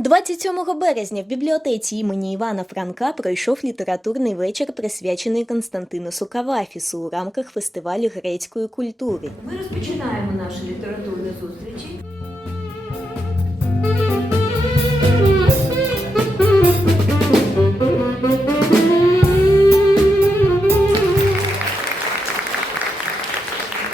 27 березня в бібліотеці імені Івана Франка пройшов літературний вечір, присвячений Константину Сукавафісу у рамках фестивалю грецької культури. Ми розпочинаємо наші літературні зустрічі.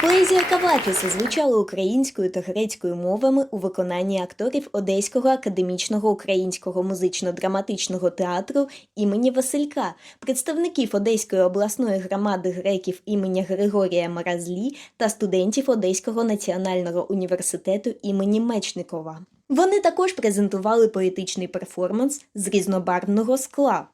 Поезія Кавафісу звучала українською та грецькою мовами у виконанні акторів Одеського академічного українського музично-драматичного театру імені Василька, представників Одеської обласної громади греків імені Григорія Маразлі та студентів Одеського національного університету імені Мечникова. Вони також презентували поетичний перформанс з різнобарвного скла.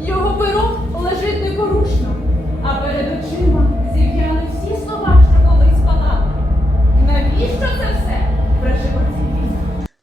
Його перо лежить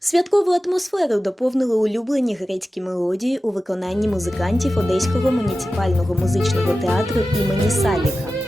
Святкову атмосферу доповнили улюблені грецькі мелодії у виконанні музикантів Одеського муніципального музичного театру імені Саліка.